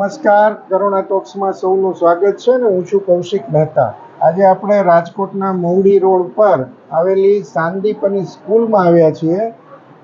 નમસ્કાર. કરુણા ટોક્સમાં સૌનું સ્વાગત છે ને હું છું કૌશિક મહેતા. આજે આપણે રાજકોટના મૌડી રોડ પર આવેલી સાંદીપની સ્કૂલમાં આવ્યા છીએ,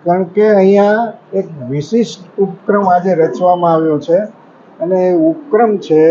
કારણ કે અહીંયા એક વિશિષ્ટ ઉપક્રમ આજે રચવામાં આવ્યો છે અને એ ઉપક્રમ છે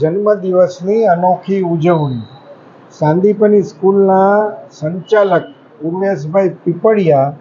જન્મદિવસની અનોખી ઉજવણી. સાંદીપની સ્કૂલના સંચાલક ઉર્વેશભાઈ પીપળિયા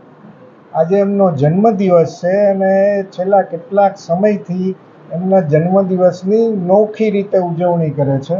આજે એમનો જન્મદિવસ છે અને છેલ્લા કેટલાક સમયથી એમના જન્મદિવસની નોખી રીતે ઉજવણી કરે છે.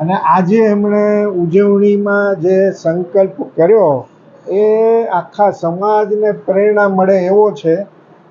અને આજે એમણે ઉજવણીમાં જે સંકલ્પ કર્યો એ આખા સમાજને પ્રેરણા મળે એવો છે.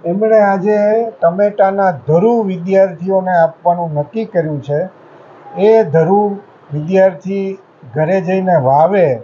એમણે આજે ટમેટાના ધરુ વિદ્યાર્થીઓને આપવાનું નક્કી કર્યું છે. એ ધરુ વિદ્યાર્થી ઘરે જઈને વાવે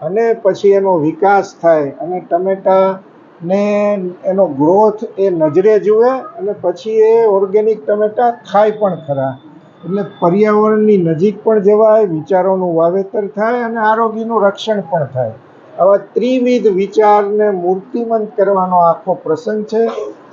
અને પછી એનો વિકાસ થાય અને ટમેટા ને એનો ગ્રોથ એ નજરે જુએ અને પછી એ ઓર્ગેનિક ટમેટા ખાય પણ ખરા. એટલે પર્યાવરણની નજીક પણ જવાય, વિચારોનું વાવેતર થાય અને આરોગ્યનું રક્ષણ પણ થાય. આવા ત્રિવિધ વિચારને મૂર્તિમંત કરવાનો આખો પ્રસંગ છે.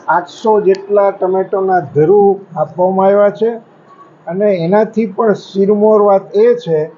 આઠસો જેટલા ટમેટોના ધરુ આપવામાં આવ્યા છે. અને એનાથી પણ સિરમોર વાત એ છે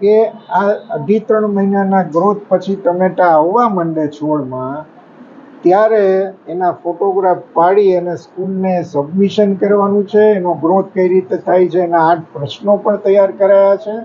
કે આ અઢી ત્રણ મહિનાના ગ્રોથ પછી ટમેટા આવવા માંડે છોડમાં ત્યારે એના ફોટોગ્રાફ પાડી અને સ્કૂલને સબમિશન કરવાનું છે. એનો ગ્રોથ કઈ રીતે થાય છે એના આઠ પ્રશ્નો પણ તૈયાર કરાયા છે.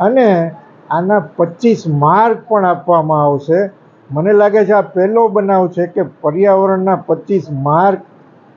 અને આના પચીસ માર્ક પણ આપવામાં આવશે. મને લાગે છે આ પહેલો બનાવ છે કે પર્યાવરણના પચીસ માર્ક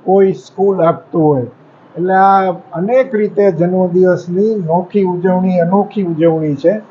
કોઈ સ્કૂલ આપતું હોય. એટલે આ અનેક રીતે જન્મદિવસની નોખી ઉજવણી અનોખી ઉજવણી છે.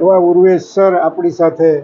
એવા ઉર્વેશ સર આપણી સાથે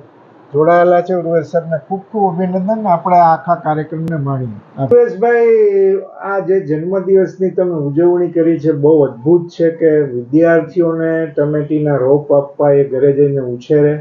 જોડાયેલા છે. ઉર્વેશ સરને ખૂબ ખૂબ અભિનંદન. આપણે આખા કાર્યક્રમને માણીએ. ઉર્વેશભાઈ, આ જે જન્મદિવસની તમે ઉજવણી કરી છે, બહુ અદ્ભુત છે કે વિદ્યાર્થીઓને ટમેટીના રોપ આપવા એ ઘરે જઈને ઉછેરે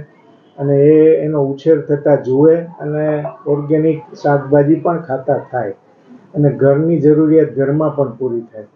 અને એ, એનો ઉછેર થતા જુએ અને ઓર્ગેનિક શાકભાજી પણ ખાતા થાય અને ઘરની જરૂરિયાત ઘરમાં પણ પૂરી થાય.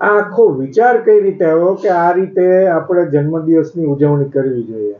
આ આખો વિચાર કઈ રીતે આવ્યો કે આ રીતે આપણે જન્મદિવસની ઉજવણી કરવી જોઈએ?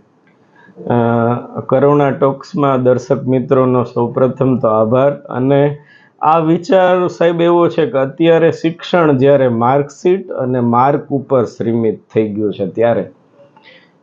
કરુણા ટોક્સમાં દર્શક મિત્રોનો સૌપ્રથમ તો આભાર. અને આ વિચાર સાહેબ એવો છે કે અત્યારે શિક્ષણ જ્યારે માર્કશીટ અને માર્ક ઉપર સીમિત થઈ ગયું છે ત્યારે.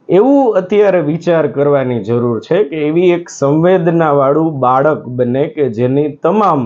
એવું અત્યારે વિચાર કરવાની જરૂર છે કે એવી એક સંવેદનાવાળું બાળક બને કે જેની તમામ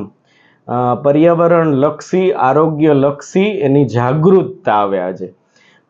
પર્યાવરણ લક્ષી, આરોગ્ય આરોગ્યલક્ષી એની જાગૃતતા આવે આજે.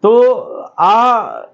તો આ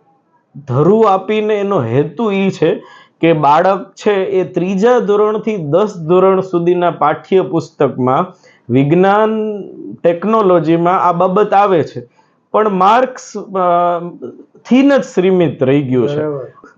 ધરું આપીને એનો હેતુ એ છે કે બાળક છે એ ત્રીજા ધોરણથી દસ ધોરણ સુધીના પાઠ્ય પુસ્તકમાં વિજ્ઞાન ટેકનોલોજીમાં આ બાબત આવે છે. પણ માર્ક્સથી જ સીમિત રહી ગયું છે.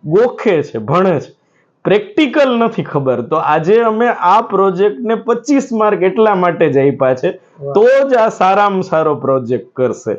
ગોખે છે ભણે છે. પ્રેક્ટિકલ નથી ખબર. તો આજે અમે આ પ્રોજેક્ટને પચીસ માર્ક એટલા માટે જ આપ્યા છે. તો જ આ સારામાં સારો પ્રોજેક્ટ કરશે.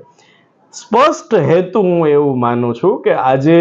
સ્પષ્ટ હેતુ હું એવું માનું છું કે આજે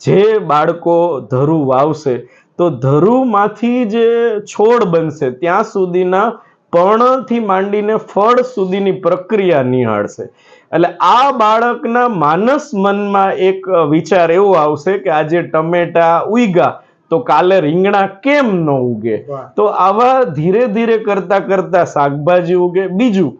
જે બાળકો ધરુ વાવશે તો ધરુમાંથી જે છોડ બનશે ત્યાં સુધીના પર્ણથી માંડીને ફળ સુધીની પ્રક્રિયા નિહાળશે. એટલે આ બાળકના માનસ મનમાં એક વિચાર એવો આવશે કે આજે ટમેટા ઉગ્યા તો કાલે રીંગણા કેમ ન ઉગે? તો આવા ધીરે ધીરે કરતા કરતા શાકભાજી ઉગે બીજું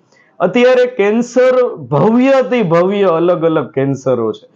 અત્યારે કેન્સર ભવ્યથી ભવ્ય અલગ અલગ કેન્સરો છે.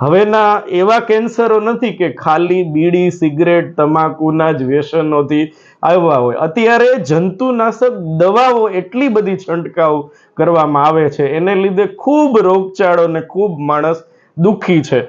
હવેના એવા કેન્સરો નથી કે ખાલી બીડી, સિગરેટ, તમાકુના જ વ્યસનોથી આવ્યા હોય. અત્યારે જંતુનાશક દવાઓ એટલી બધી છંટકાવ કરવામાં આવે છે. એને લીધે ખૂબ રોગચાળો ને ખૂબ માણસ દુઃખી છે.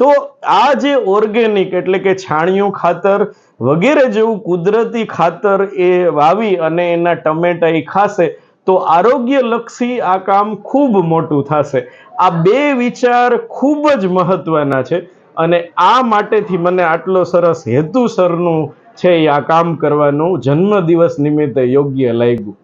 તો આ જે ઓર્ગેનિક એટલે કે છાણિયું ખાતર વગેરે જેવું કુદરતી ખાતર એ વાવી અને એના ટમેટા એ ખાશે તો આરોગ્યલક્ષી આ કામ ખૂબ મોટું થશે. આ બે વિચાર ખૂબ જ મહત્વના છે અને આ માટેથી મને આટલો સરસ હેતુસરનું છે એ આ કામ કરવાનું જન્મદિવસ નિમિત્તે યોગ્ય લાગ્યું.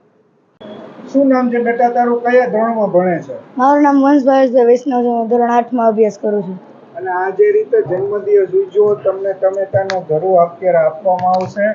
શું નામ છે બેટા? તારું કયા ધોરણમાં ભણે છે? મારું નામ વંશભાઈ છે વૈષ્ણવ છે હું ધોરણ આઠમાં અભ્યાસ કરું છું. અને આ જે રીતે જન્મદિવસ ઉજવો તમને ટમેટાનો અત્યારે આપવામાં આવશે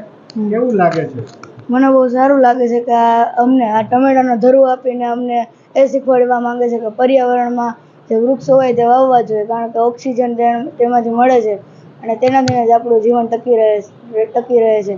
કેવું લાગે છે? મને બહુ સારું લાગે છે કે આ અમને આ ટમેટાનો ધરો આપીને અમને એ શીખવાડવા માંગે છે કે પર્યાવરણમાં જે વૃક્ષો હોય તે વાવવા જોઈએ કારણ કે ઓક્સિજન તેમાંથી મળે છે અને તેનાથી જ આપણું જીવન ટકી રહે છે ટકી રહે છે.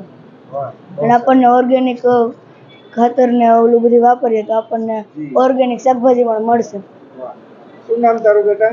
અને આપણને ઓર્ગેનિક ખાતર ને ઓલું બધું વાપરીએ તો આપણને ઓર્ગેનિક શાકભાજી પણ મળશે. શું નામ તારું બેટા?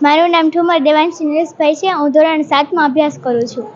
મારું નામ ઠુમર દેવાંશ નરેશભાઈ છે. હું ધોરણ સાતમાં અભ્યાસ કરું છું.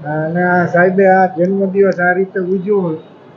અને આ સાહેબે આ જન્મદિવસ આ રીતે ઉજવ્યો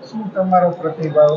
શું તમારો પ્રતિભાવ?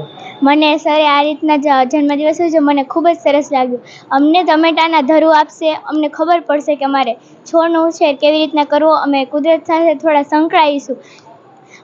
મને સરે આ રીતના જ જન્મદિવસ ઉજવ્યો મને ખૂબ જ સરસ લાગ્યું. અમને ટમેટાના ધરું આપશે અમને ખબર પડશે કે અમારે છોડનો ઉછેર કેવી રીતના કરવો અમે કુદરત સાથે થોડા સંકળાઈશું.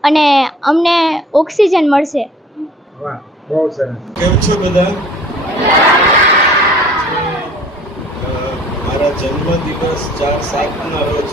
અને અમને ઓક્સિજન મળશે. વાહ બહુ સરસ. કેમ છો બધા? મારા જન્મદિવસ ચાર સાતના રોજ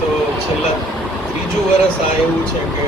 તો છેલ્લા ત્રીજું વર્ષ આ એવું છે કે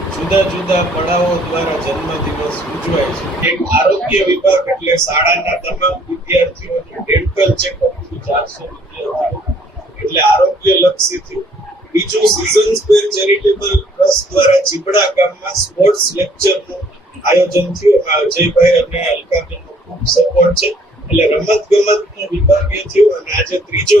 જુદા જુદા પડાવો દ્વારા જન્મદિવસ ઉજવાય છે. એક આરોગ્ય વિભાગ એટલે શાળાના તમામ વિદ્યાર્થીઓને ડેન્ટલ ચેકઅપ ચારસો વિદ્યાર્થીઓ. એટલે આરોગ્ય લક્ષી થયું બીજું સિઝન સ્ક્વેર ચેરિટેબલ ટ્રસ્ટ દ્વારા ચીબડા ગામમાં સ્પોર્ટ્સ લેક્ચરનું આયોજન થયું. અજયભાઈ અને અલકાબેનનો ખૂબ સપોર્ટ છે. એટલે રમત ગમતનો વિભાગ એ થયું અને આજે ત્રીજો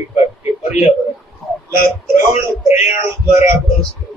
વિભાગ કે પર્યાવરણ. એટલે ત્રણ પ્રયાણો દ્વારા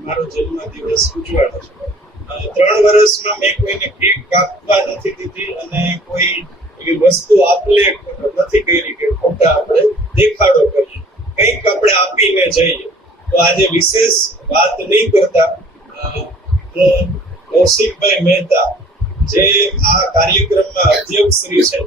મારો જન્મદિવસ ઉજવાડો છે. ત્રણ વર્ષમાં મેં કોઈને કેક કાપવા નથી દીધી અને કોઈ એવી વસ્તુ આપલે નથી કરી કે ખોટા આપણે દેખાડો કરીએ કંઈક આપણે આપીને જઈએ. તો આજે વિશેષ વાત નહીં કરતા. કૌશિકભાઈ મહેતા જે આ કાર્યક્રમમાં અધ્યક્ષશ્રી છે,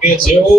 કે જેઓ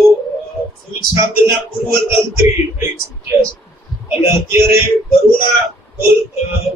ફૂલછાબના પૂર્વતંત્રી પૂર્વ તંત્રી રહી ચૂક્યા છે. અને અત્યારે કરુણા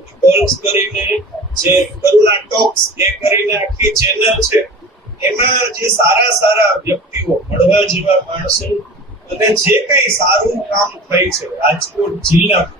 ટોલ્સ કરીને જે કરુણા ટોક્સ એ કરીને આખી ચેનલ છે, એમાં જે સારા સારા વ્યક્તિઓ મળવા જેવા માણસો અને જે કંઈ સારું કામ થાય છે, રાજકોટ જિલ્લામાં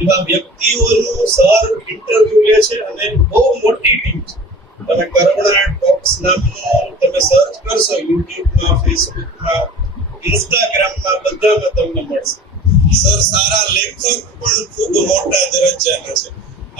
એવા વ્યક્તિઓનું સર ઇન્ટરવ્યુ લે છે અને બહુ મોટી ટીમ છે. તમે કરુણા ટોક્સ નામનું તમે સર્ચ કરશો યુટ્યુબમાં ફેસબુકમાં ઇન્સ્ટાગ્રામમાં બધામાં તમને મળશે. સર, સારા લેખક પણ ખૂબ મોટા દરજ્જાના છે.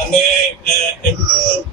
અને એમનું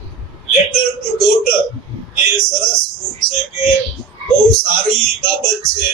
લેટર ટુ ડોટર એ સરસ બુક છે કે બહુ સારી બાબત છે.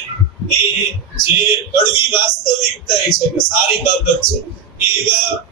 એ જે કડવી વાસ્તવિકતા છે કે સારી બાબત છે. એવા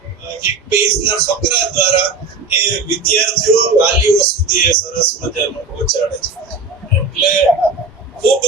એક પેજના ફકરા દ્વારા એ વિદ્યાર્થીઓ વાલીઓ સુધી એ સરસ મજાનું પહોંચાડે છે. એટલે ખૂબ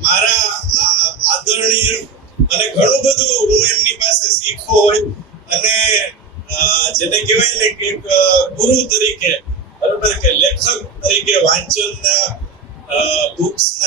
મારા આ આદરણીય અને ઘણું બધું હું એમની પાસે શીખવો હોય અને અ, જેને કહેવાય ને કે એક અ, ગુરુ તરીકે બરોબર કે લેખક તરીકે વાંચનના બુક્સના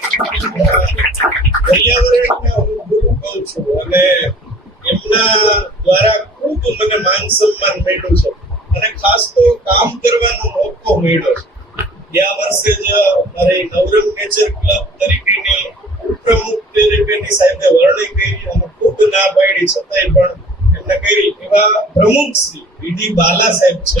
પ્રમુખ શ્રી ડીડી બાલા સાહેબ છે.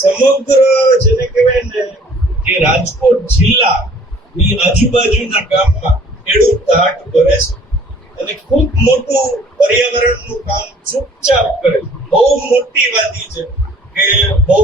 સમગ્ર જેને કહેવાય ને કે રાજકોટ જિલ્લા ની આજુબાજુના ગામમાં ખેડૂત હાટ ભરે છે. અને ખૂબ મોટું પર્યાવરણનું કામ ચૂપચાપ કરે બહુ મોટી વાતી છે કે બહુ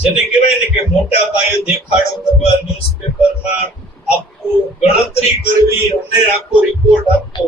જેને કહેવાય ને કે મોટા પાયે દેખાડો કરવા ન્યૂઝપેપરમાં આપવું, ગણતરી કરવી અને આખો રિપોર્ટ આપવો.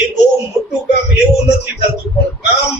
એ બહુ મોટું કામ એવું નથી થતું પણ કામ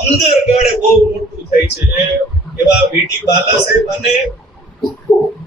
અંદર ગાળે બહુ મોટું થાય છે. એવા વીટી બાલા સાહેબ અને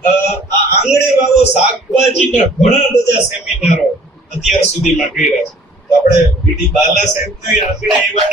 આ આંગણે વાવો શાકભાજીના ઘણા બધા સેમિનારો અત્યાર સુધીમાં કર્યા છે. તો આપણે વીટી બાલા સાહેબનો આંગણે એવા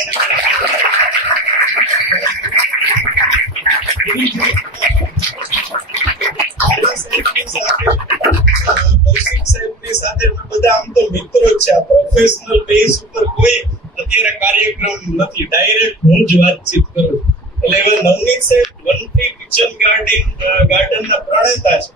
સાથે, સાથે બધા આમ તો મિત્રો જ છે આ પ્રોફેશનલ બેઝ ઉપર કોઈ અત્યારે કાર્યક્રમ નથી. ડાયરેક્ટ હું જ વાતચીત કરું એટલે એવા નવનીત સાહેબ વનફ્રી કિચન ગાર્ડન ગાર્ડનના પ્રણેતા છે.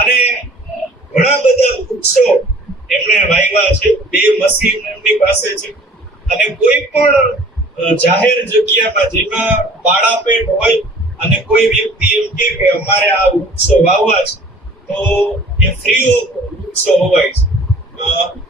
અને ઘણા બધા વૃક્ષો એમણે વાવ્યા છે. બે મશીન એમની પાસે છે. અને કોઈ પણ જાહેર જગ્યામાં જેમાં પાડાપેટ હોય અને કોઈ વ્યક્તિ એમ કે અમારે આ વૃક્ષો વાવવા છે, તો એ ફ્રી ઓફ વૃક્ષો હોવાય છે.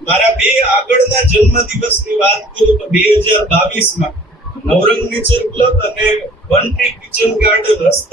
મારા બે આગળના જન્મદિવસની વાત કરું તો બે હજાર બાવીસમાં નવરંગ નેચર ક્લબ અને વન ટ્રી કિચન ગાર્ડન હસ્તક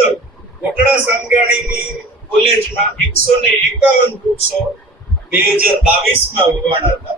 કોટડા સાંગાણીની કોલેજમાં એકસો ને એકાવન વૃક્ષો બે હજાર બાવીસમાં વવાણા હતા.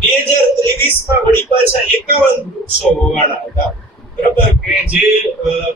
બે હજાર ત્રેવીસમાં વળી પાછા એકાવન વૃક્ષો વવાણા હતા. બરાબર? કે જે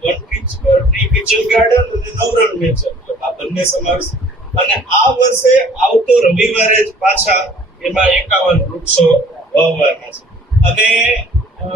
વન ટ્રી કિચન ગાર્ડન અને નવરંગ નેચર ક્લબ આ બંને સમાવેશ. અને આ વર્ષે આવતો રવિવારે જ પાછા એમાં એકાવન વૃક્ષો વાવવાના છે. અને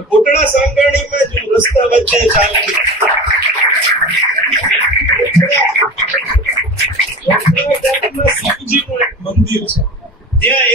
કોટડા સાંગાણીમાં જો રસ્તા વચ્ચે ચાલી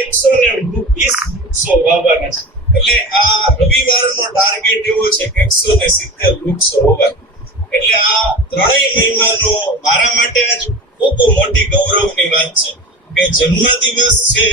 એકસો ને વૃક્ષો વાવવાના છે. એટલે આ રવિવારનો ટાર્ગેટ એવો છે કે એકસો ને સિત્તેર વૃક્ષો હોવાના એટલે આ ત્રણેય મહિમાનો મારા માટે આજ ખૂબ મોટી ગૌરવની વાત છે કે જન્મદિવસ છે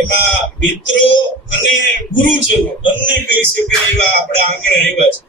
એમાં મિત્રો અને ગુરુજનો બંને કહી શકાય એવા આપણે આંગણે આવ્યા છે.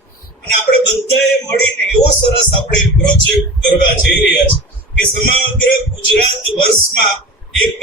અને આપણે બધાએ મળીને એવો સરસ આપણે પ્રોજેક્ટ કરવા જઈ રહ્યા છે કે સમગ્ર ગુજરાત વર્ષમાં એક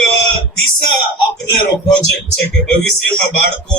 દિશા આપનારો પ્રોજેક્ટ છે કે ભવિષ્યમાં બાળકો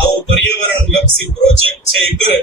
આવો પર્યાવરણ લક્ષી પ્રોજેક્ટ છે એ કરે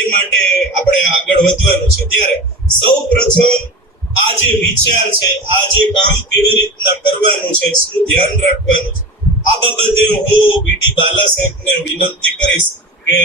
એ માટે આપણે આગળ વધવાનું છે. ત્યારે સૌ પ્રથમ આ જે વિચાર છે, આ જે કામ કેવી રીતના કરવાનું છે, શું ધ્યાન રાખવાનું છે? આ બાબતે હું બીટી બાલા સાહેબને વિનંતી કરીશ કે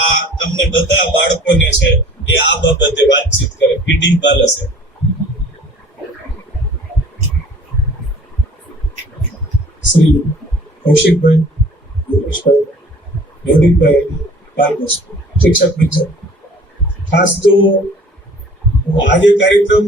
આ તમને બધા બાળકોને છે એ આ બાબતે વાતચીત કરે. બીટી બાલા સાહેબ. શ્રી કૌશિકભાઈ, યોગેશભાઈ નવદીપભાઈ બાલકૃષ્ણ શિક્ષક મિત્ર. ખાસ તો આજે કાર્યક્રમ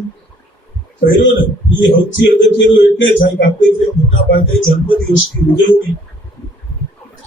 કર્યો ને, એ સૌથી અગત્યનું એટલે થાય કે આપણે જે મોટા ભાગે જન્મદિવસની ઉજવણી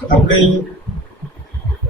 આપણે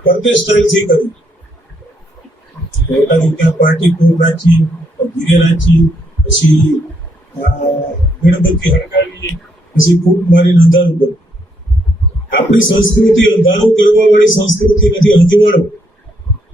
પરદેશ સ્ટાઇલથી કરી. એકાદી ક્યાં પાર્ટી પ્લોટ રાખી ધીરે રાખી પછી ગણપતિ મીણબત્તી હળગાવી પછી ખૂબ મારીને અંધારું કરવું. આપણી સંસ્કૃતિ અંધારું કરવા વાળી સંસ્કૃતિ નથી અંજવાળું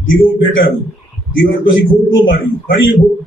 દીવો પેટાવી દીવાળ પછી ખૂબ ન મારી મારીએ ફૂંક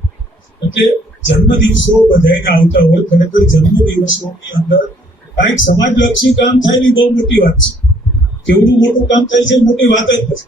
એટલે જન્મદિવસો બધાને આવતા હોય, ખરેખર જન્મદિવસોની અંદર કાંઈક સમાજલક્ષી કામ થાય ને બહુ મોટી વાત છે. કેવડું મોટું કામ થાય છે મોટી વાત જ નથી.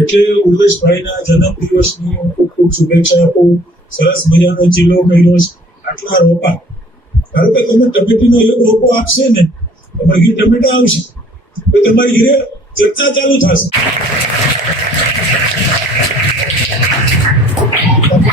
એટલે ઉર્વેશભાઈના જન્મદિવસની હું ખૂબ ખૂબ શુભેચ્છા આપું. સરસ મજાનો ચીલો કર્યો છે. આટલા રોપા. ધારો કે તમે ટમેટીનો એક રોપો આપશે ને તમારે ઘી ટમેટા આવશે. તો તમારી ઘરે ચર્ચા ચાલુ થશે.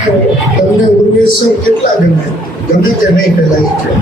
તમને તમને ઉર્વેશ કેટલા ગમે? ગમે કે નહીં કહો.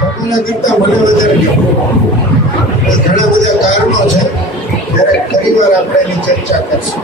તમારા કરતા મને વધારે ગમે. ઘણા બધા કારણો છે. ત્યારે ફરીવાર આપણે એની ચર્ચા કરશું.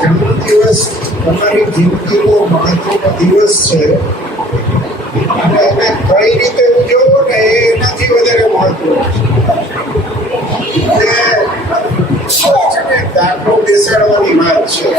જન્મદિવસ તમારી જિંદગીનો મહત્વનો દિવસ છે. અને અમે કઈ રીતે ઉજવવો ને એનાથી વધારે મહત્વ છે એટલે છે ને દાખલો બેસાડવાની વાત છે.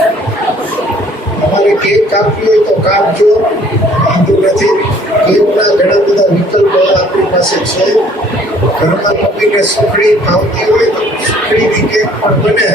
અમારે કેક કાપવી હોય તો કાપજો. વાંધો નથી. કેકના ઘણા બધા વિકલ્પો આપણી પાસે છે. ઘરમાં મમ્મીને સુખડી ભાવતી હોય તો સુખડીની કેક પણ બને,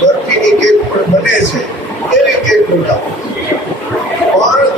બરફીની કેક પણ બને છે. એવી કેક બનાવો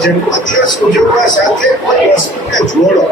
પણ જન્મદિવસ ઉજવવા સાથે કોઈ વસ્તુને જોડો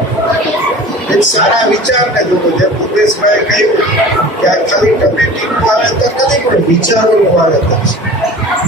એક સારા વિચારને જોડો જેમ ભૂપેશભાઈ કહ્યું કે આ ખાલી ટમેટીનું વાવેતર નથી, પણ વિચારોનું વાવેતર છે.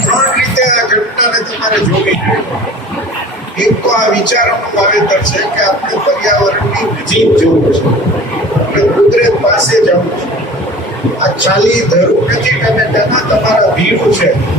ત્રણ રીતે આ ઘટનાને તમારે જોવી જોઈએ. એક તો આ વિચારોનું વાવેતર છે કે આપણે પર્યાવરણની નજીક જવું છે. આપણે કુદરત પાસે જવું છે. આ ચાલી ધરું નથી ટમેટાના તમારા ભીડું છે.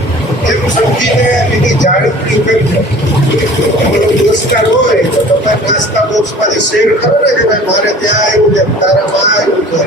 સમજીને એની જાળવણી કરજો તમારો પુરસ્કાર હોય તો તમે નાસ્તા બોક્સમાંથી શેર કરો ને ભાઈ મારે ત્યાં આવ્યું છે તારામાં આવ્યું છે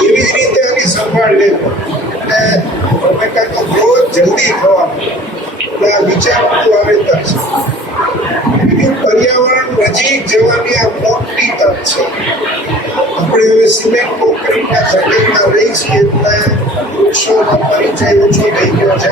એવી જ રીતે એની સંભાળ લેજો અને ટમેટાનો ગ્રોથ જલ્દી થવાનો એટલે આ વિચારવાનું વાવેતર છે બીજું પર્યાવરણ નજીક જવાની આ મોટી તક છે આપણે હવે સિમેન્ટ કોન્ક્રીટના જંગલમાં રહી છીએ વૃક્ષોનો પરિચય ઓછો થઈ ગયો છે.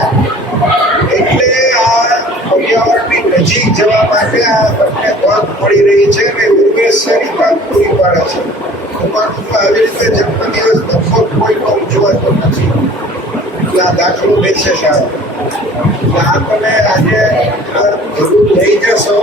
એટલે આ પર્યાવરણની નજીક જવા માટે આ તમને તક રહી છે અને ઉર્વેશ સારી તક પૂરી પાડે છે તમારું આવી રીતે જન્મદિવસ મફત કોઈ પણ ઉજવાતો નથી એટલે દાખલો બેસે સારો આ તમે આજે જરૂર લઈ જશો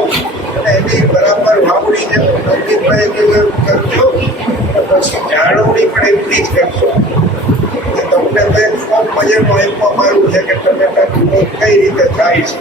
અને એની બરાબર વાવણી જે કરજો પછી જાળવણી પણ એટલી જ કરશો કે તો ખૂબ મજાનું આપવામાં આવ્યું છે કે ટમેટાનું કઈ રીતે થાય છે?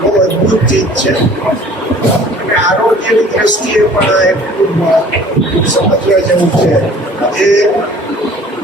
બહુ અદ્ભુત ચીજ છે. આરોગ્યની દ્રષ્ટિએ પણ આ એક ખૂબ સમજવા જેવું છે. જે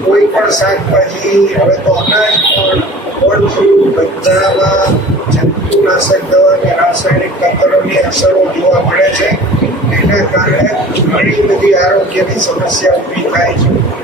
કોઈ પણ શાકભાજી, હવે તો અનાજ પણ ફળ ફ્રૂટ બધામાં જંતુનાશક દવા અને રાસાયણિક ખાતરોની અસરો જોવા મળે છે. એના કારણે ઘણી બધી આરોગ્યની સમસ્યા ઊભી થાય છે.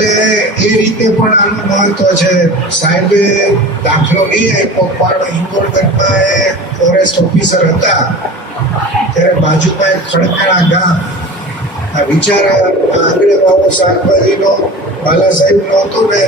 એટલે એ રીતે પણ આનું મહત્વ છે. સાહેબે દાખલો નહીં આપ્યો. પણ હિંગોળગઢમાં એ ફોરેસ્ટ ઓફિસર હતા. ત્યારે બાજુમાં એક ખડકાણા ગામ. આ વિચાર આંગણે બાબુ શાકભાજીનો બાલા સાહેબનો હતો ને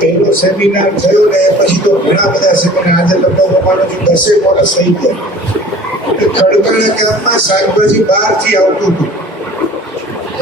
પહેલો સેમિનાર થયો ને, પછી તો ઘણા બધા સેમિનાર આજે લગભગ અમારો દસેક વર્ષ થઈ ગયા. ખડકાણા ગામમાં શાકભાજી બહારથી આવતું હતું.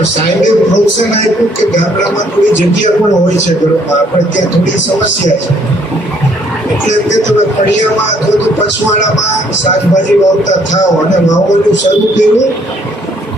સાહેબે પ્રોત્સાહન આપ્યું કે ગામડામાં થોડી જગ્યા પણ હોય છે ઘરોમાં. આપણે ત્યાં થોડી સમસ્યા છે. એટલે કે તમે ફળિયામાં અથવા તો પછવાડામાં શાકભાજી વાવતા થાવ અને વાવવાનું શરૂ કર્યું,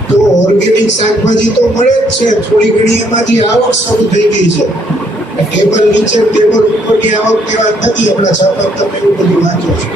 તો ઓર્ગેનિક શાકભાજી તો મળે જ છે. થોડી ઘણી એમાંથી આવક શરૂ થઈ ગઈ છે. ટેબલ નીચે ટેબલ ઉપરની આવક વાત નથી. હમણાં છાપા તમે એવું બધું વાંચો છો.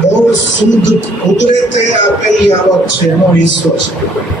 બહુ શુદ્ધ, કુદરતે આપેલી આવક છે, એનો હિસ્સો છે.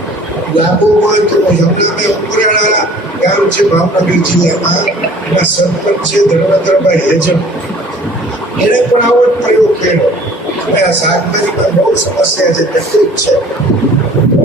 લાભો મળે તો હમણાં મેં ઉમરાળા ગામ છે, ભાવનગર જિલ્લામાં. એના સરપંચ છે ધર્મેન્દ્રભાઈ હેજમ. એણે પણ આવો જ પ્રયોગ કર્યો. અને આ શાકભાજીમાં બહુ સમસ્યા છે, તકલીફ છે.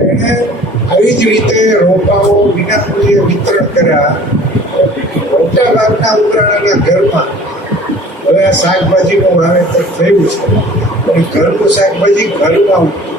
એણે આવી જ રીતે રોપાઓ વિના મૂલ્યે વિતરણ કર્યા. મોટા ભાગના ઉમરાળાના ઘરમાં હવે આ શાકભાજીનું વાવેતર થયું છે. અને ઘરનું શાકભાજી ઘરમાં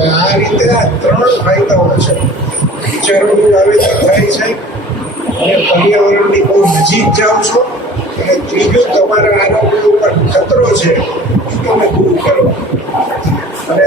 આ રીતે આ ત્રણ ફાયદાઓ છે. વિચારોનું વાવેતર થાય છે. અને પર્યાવરણની બહુ નજીક જાઓ છો. અને ત્રીજું તમારા આરોગ્ય ઉપર ખતરો છે તમે દૂર કરો. અને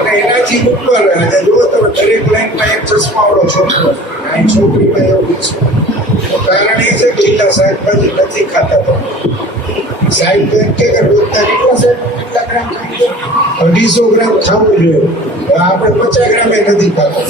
અને એનાથી ઉપર જો તમે દરેક લાઈનમાં એક ચશ્માવાળો છોકરો. આ છોકરીમાં એવું છે. કારણ એ છે કે લીલા શાકભાજી નથી ખાતા તો. સાહેબ કે રોજના કેટલા સાહેબ કેટલા ગ્રામ લો? અઢીસો ગ્રામ ખાવું જોઈએ આપણે પચાસ ગ્રામે નથી ખાતો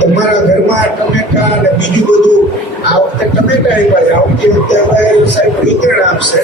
તમારા ઘરમાં ટમેટા અને બીજું બધું આ વખતે ટમેટા આવ્યા છે. આવતી વખતે હવે સાહેબ વિતરણ આપશે,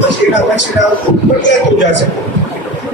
પછી એના પછીના વખતે બદલાતું જશે.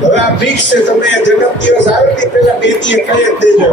હવે આ ફિક્સ છે. તમે જન્મ દિવસ આવે ને પેલા બે દિવસ કહી જ દેજો.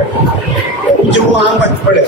ઉજવો આમ જ પડે.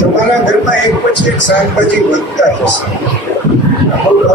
તમારા ઘરમાં એક પછી એક શાકભાજી વધતા જશે.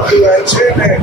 મોટી વાત છે ને,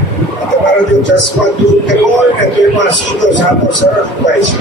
તમારો જો ચશ્મા દૂર કરવો હોય ને, તો એમાં સીધો સાદો સરળ ઉપાય છે.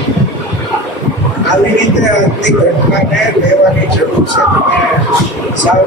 આવી રીતે આજની ઘટનાને લેવાની જરૂર છે. તમે સાવ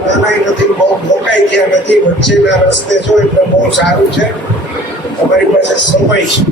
નથી, બહુ મોટાઈ ગયા નથી, વચ્ચેના રસ્તે જો એટલે બહુ સારું છે. તમારી પાસે સમય છે.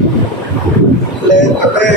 એટલે તમે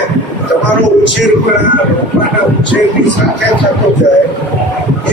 તમારો ઉછેર પણ રોપાના ઉછેરની સાથે થતો જાય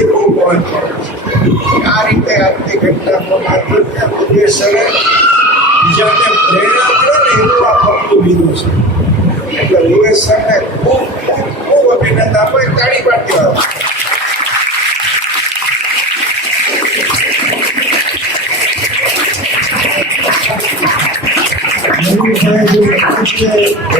એ બહુ મહત્વનું છે. આ રીતે આપતી ઘટનાનો માધ્યમથી ઉદ્દેશ્યને બીજાને પ્રેરણા મળે ને એવું આ પગલું લીધું છે. એટલે યુએસ સરને ખૂબ ખૂબ ખૂબ અભિનંદન આપો, એક તાળી પાડી દેવા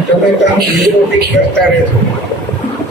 ટમેટા વિરોધી કરતા રહેજો.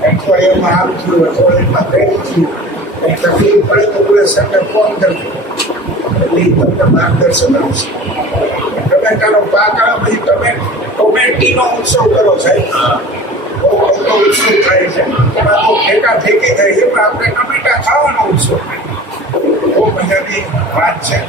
અઠવાડિયામાં આમ થયું, અઠવાડિયામાં તેમ થયું. તકલીફ પડે તો બોલે સરને ફોન કરજો એટલે એ તમને માર્ગદર્શન આપશે. ટમેટાનો પાક આવે પછી તમે ટોમેટીનો ઉત્સવ કરો સાહેબ. બહુ મોટો ઉત્સવ થાય છે. એમાં તો ઠેકા ઠેકી થાય છે, પણ આપણે ટમેટા ખાવાનો ઉત્સવ બહુ મજાની વાત છે.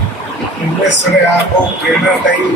ઇન્વેસ્ટરે આ બહુ પ્રેરણાદાયી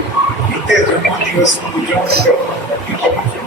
રીતે જન્મદિવસની ઉજવણી કરવાની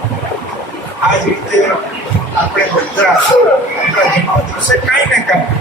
આ જ રીતે આપણે બધા આપણા જન્મદિવસે કાંઈ ને કાંઈ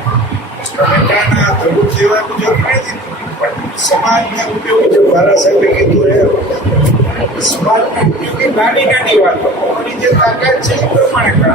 ટમેટાના ધરું લેવાનું જરૂર નથી પણ સમાજને ઉપયોગી જે મારા સાહેબે કીધું એ સમાજને ઉપયોગી નાની નાની વાતો તમારી જે તાકાત છે એ પ્રમાણે કરો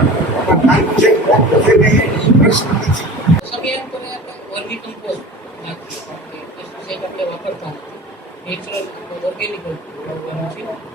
નાનું છે મોટું છે ને એ પ્રશ્ન નથી સમયાંતરે આપણે વર્મી કમ્પોસ્ટ નાખીએ આપણે પેસ્ટિસાઇડ આપણે વાપરતા નથી નેચરલ ઓર્ગેનિક વાવવાનું છે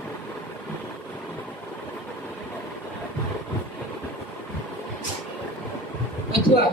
અથવા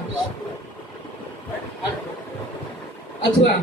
અથવા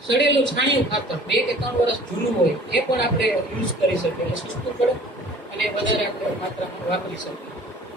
સડેલું છાણિયું ખાતર બે કે ત્રણ વર્ષ જૂનું હોય એ પણ આપણે યુઝ કરી શકીએ. એટલે સસ્તું પડે અને વધારે આપણે માત્રામાં વાપરી શકીએ.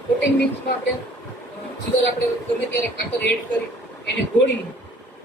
કોટિંગ મિક્સમાં આપણે અ, આપણે ગમે ત્યારે ખાતર એડ કરી એને ગોળી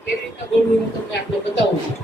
કેવી રીતના ગોળવું હું તમને આપણે બતાવું છું.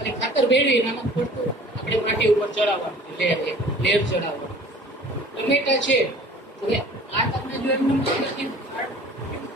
અને ખાતર ભેળવી આમાં પડતું આપણે માટી ઉપર ચડાવવાનું એક લેર ચડાવવાનું. ટમેટા છે હવે આ તમને જો એમને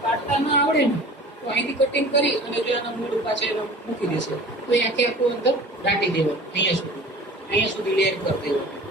કાઢતા ન આવડે ને તો અહીંથી કટિંગ કરી અને જો એના મૂળ પાછળ મૂકી દેશે. તો એ આખે આખું અંદર દાટી દેવાનું અહીંયા સુધી. અહીંયા સુધી લેર કરી દેવાનું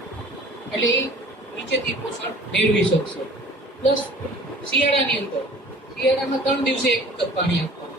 એટલે એ નીચેથી પોષણ મેળવી શકશે. પ્લસ શિયાળાની અંદર. શિયાળામાં ત્રણ દિવસે એક વખત પાણી આપવાનું.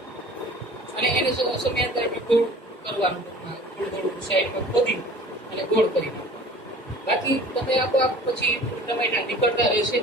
અને એને સ- સમયાંતરે ગોળ કરવાનું. થોડું થોડું સાઈડમાં ખોદી અને ગોળ કરી નાખવાનું. બાકી તમે આપોઆપ પછી ટમેટા નીકળતા રહેશે.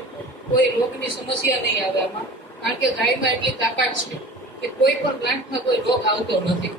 કોઈ રોગની સમસ્યા નહીં આવે આમાં. કારણ કે ગાયમાં એટલી તાકાત છે. કે કોઈ પણ પ્લાન્ટમાં કોઈ રોગ આવતો નથી.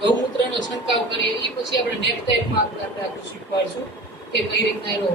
ગૌમૂત્રનો છંટકાવ કરીએ એ પછી આપણે નેક્સ્ટ ટાઈમમાં આપણે આપણે આખું શીખવાડશું કે કઈ રીતના એનો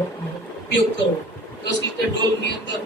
ઉપયોગ કરવો. દસ લીટર ડોલની અંદર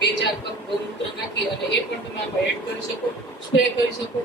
બે ચાર કપ ગૌમૂત્ર નાખી અને એ પણ તમે આમાં એડ કરી શકો, સ્પ્રે કરી શકો,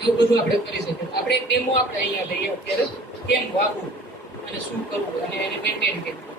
એવું બધું આપણે કરી શકીએ. આપણે એક ડેમો આપણે અહીંયા લઈએ અત્યારે, કેમ વાવવું અને શું કરવું અને એને મેન્ટેન કરવું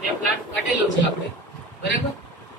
ત્યાં પ્લાન્ટ કાઢેલો છે આપણે બરાબર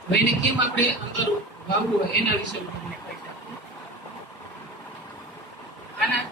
હવે એને કેમ આપણે અંદર વાવવું હોય એના વિશે હું તમને કહીશ આના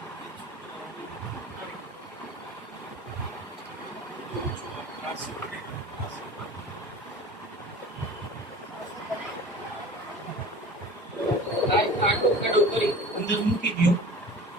આ આટો કાઢો કરી અંદર મૂકી દો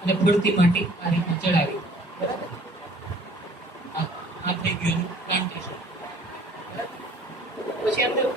અને ફરતી રીતે ચડાવી. આ થઈ ગયું પ્લાન્ટેશન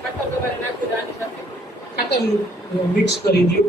ખાતર તમારે મિક્સ કરી દઉં.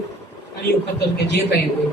આની ખાતર કે જે કાંઈ હોય.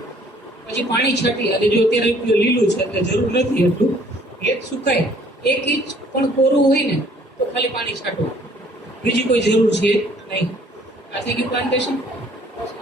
પછી પાણી છાંટી. અને જો અત્યારે લીલું છે, એટલે જરૂર નથી એટલું. એક સુકાય. એક ઇંચ પણ કોરું હોય ને, તો ખાલી પાણી છાંટો બીજી કોઈ જરૂર છે નહીં. આ થઈ ગયું પ્લાન્ટેશન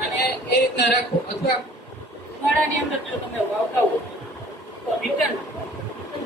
અને એ રીતના રાખો. અથવા ઉનાળાની અંદર જો તમે વાવતા હો તો રિટર્ન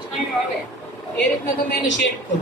છાંયો આવે. એ રીતના તમે એને શેડ કરો.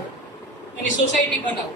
એની સોસાયટી બનાવો.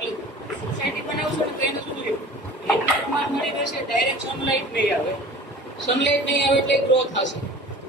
એટલે સોસાયટી બનાવશો ને તો એને શું જોઈએ પ્રમાણ મળી રહેશે ડાયરેક્ટ સનલાઇટ નહીં આવે. સનલાઇટ નહીં આવે એટલે ગ્રો થશે.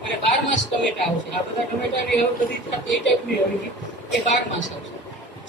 અને બાર માસ ટમેટા આવશે. આ બધા ટમેટાની હવે બધી એ ટાઈપની ગઈ એ બાર માસ આવશે.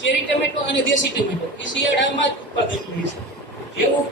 ચેરી ટમેટો અને દેશી ટમેટો એ શિયાળામાં જ ઉત્પાદન મળે છે. જેવું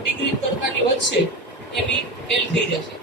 ડિગ્રી કરતાની વધશે, એની ફેલ થઈ જશે.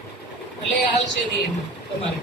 એટલે હાલશે નહીં તમારી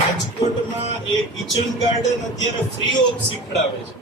રાજકોટમાં એ કિચન ગાર્ડન અત્યારે ફ્રી ઓફ શીખડાવે છે.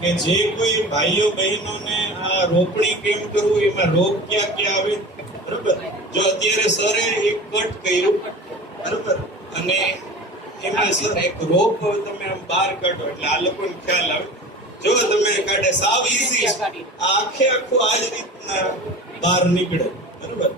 કે જે કોઈ ભાઈઓ બહેનોને આ રોપણી કેમ કરવું, એમાં રોગ ક્યાં ક્યાં આવે? બરોબર? જો અત્યારે સરે એક કટ કર્યું, બરોબર? અને એમાં સર એક રોપ તમે આમ બહાર કાઢો, એટલે આ લોકોને ખ્યાલ આવે. જો તમે કાઢે, સાવ ઈઝી આખે આખું આ જ રીતના બહાર નીકળે. બરોબર?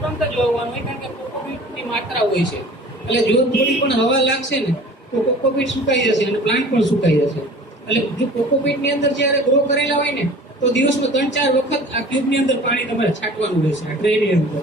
તુરંત જ વાવવાનું, કારણ કે કોકોપીટની માત્રા હોય છે. એટલે જો થોડી પણ હવા લાગશે ને, તો કોકોપીટ સુકાઈ જશે અને પ્લાન્ટ પણ સુકાઈ જશે. એટલે જો કોકોપીટની અંદર જ્યારે ગ્રો કરેલા હોય ને, તો દિવસમાં ત્રણ ચાર વખત આ ક્યુબની અંદર પાણી તમારે છાંટવાનું રહેશે, આ ટ્રેની અંદર.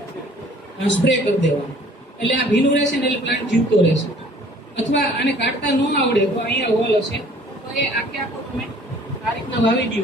સ્પ્રે કરી દેવાનું. એટલે આ ભીનું રહેશે ને એટલે પ્લાન્ટ જીવતો રહેશે. અથવા આને કાઢતા ન આવડે તો અહીંયા હોલ હશે તો એ આખે આખો તમે આ રીતના વાવી દો.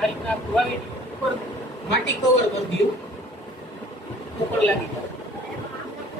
આ રીતના વાવી દો. ઉપર માટી કવર કરી દો. ઉપર લાગી જાય.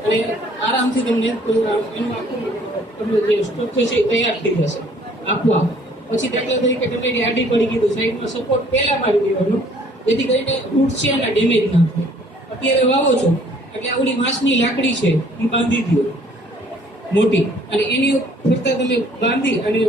અને આરામથી તમને એનું આખું તમને જે સ્ટ્રક્ચર છે એ તૈયાર થઈ જશે. આપવા પછી દાખલા તરીકે તમે આડી પડી ગયું સાઈડમાં સપોર્ટ પહેલા મારી દેવાનો. જેથી કરીને રૂટ છે એના ડેમેજ ના થાય. અત્યારે વાવો છો, એટલે આવડી વાંસની લાકડી છે, એ બાંધી દો મોટી. અને એની ફરતા તમે બાંધી અને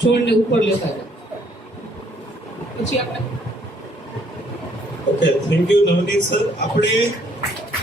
છોડને ઉપર લેતા જાઓ. પછી આપણે okay thank you Navneet sir આપણે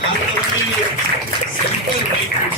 આ તમને સેમ્પલ રાખ્યું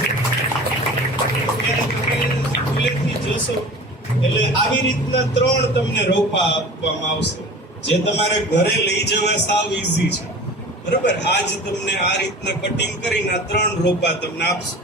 અત્યારે તમે સ્કૂલેથી જશો, એટલે આવી રીતના ત્રણ તમને રોપા આપવામાં આવશે. જે તમારે ઘરે લઈ જવા સાવ ઈઝી છે. બરોબર? આજ તમને આ રીતના કટિંગ કરીને ત્રણ રોપા તમને આપશે.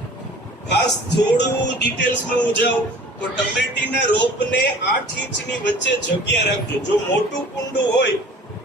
ખાસ થોડું ડિટેલ્સમાં હું જાઉં તો ટમેટીના રોપને આઠ ઇંચની વચ્ચે જગ્યા રાખજો. જો મોટું કુંડું હોય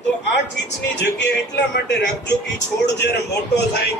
તો આઠ ઇંચની જગ્યા એટલા માટે રાખજો કે છોડ જ્યારે મોટો થાય,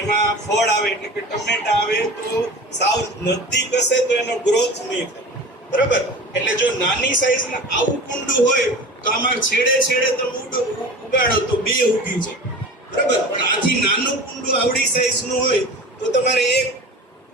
એમાં ફળ આવે એટલે કે ટમેટા આવે તો સાવ નદી હશે તો એનો ગ્રોથ નહીં થાય. બરાબર? એટલે જો નાની સાઈઝના આવું કુંડું હોય તો આમાં છેડે છેડે તમે ઉગાડો તો બે ઉગી જાય. કુંડું સાઈઝનું હોય તો તમારે એક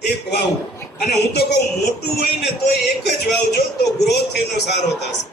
એક વાવ. અને હું તો કહું, મોટું હોય ને તો એક જ વાવજો તો ગ્રોથ એનો સારો થશે.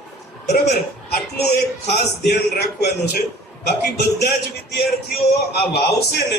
બરાબર? આટલું એક ખાસ ધ્યાન રાખવાનું છે. બાકી બધા જ વિદ્યાર્થીઓ આ વાવશે ને,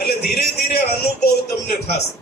એટલે ધીરે ધીરે અનુભવ તમને થશે.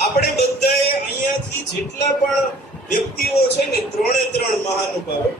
આપણે બધાએ અહીંયાથી જેટલા પણ વ્યક્તિઓ છે ને, ત્રણે ત્રણ મહાનુભાવો,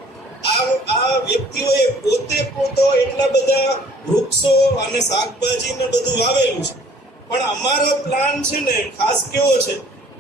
આ આ વ્યક્તિઓએ પોતે પોતો એટલા બધા વૃક્ષો અને શાકભાજી ને બધું વાવેલું છે. પણ અમારો પ્લાન છે ને ખાસ કેવો છે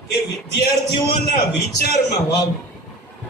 કે વિદ્યાર્થીઓના વિચારમાં વાવવું.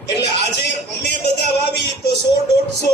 એટલે આજે અમે બધા વાવીએ તો સો દોઢસો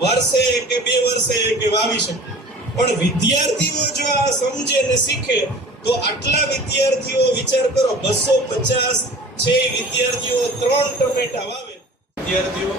વર્ષે કે બે વર્ષે કે વાવી શકીએ. પણ વિદ્યાર્થીઓ જો આ સમજે ને શીખે, તો આટલા વિદ્યાર્થીઓ વિચાર કરો, બસો પચાસ છે વિદ્યાર્થીઓ ત્રણ ટમેટા વાવે. વિદ્યાર્થીઓ,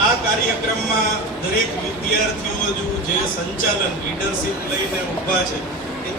આ કાર્યક્રમમાં દરેક વિદ્યાર્થીઓ જો જે સંચાલન લીડરશીપ લઈને ઊભા છે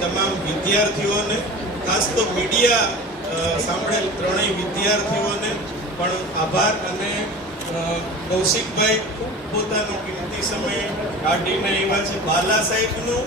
તમામ વિદ્યાર્થીઓને, ખાસ તો મીડિયા સાંભળેલ ત્રણેય વિદ્યાર્થીઓને પણ આભાર અને કૌશિકભાઈ ખૂબ પોતાનો કિંમતી સમય કાઢીને આવ્યા છે. બાલા સાહેબનું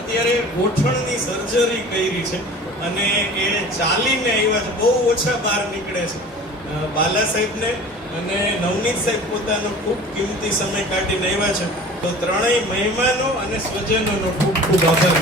અત્યારે ગોઠણની સર્જરી કરી છે અને એ ચાલીને આવ્યા છે. બહુ ઓછા બહાર નીકળે છે. બાલા સાહેબને અને નવનીત સાહેબ પોતાનો ખૂબ કિંમતી સમય કાઢીને આવ્યા છે. તો ત્રણેય મહેમાનો અને સ્વજનોનો ખૂબ ખૂબ આભાર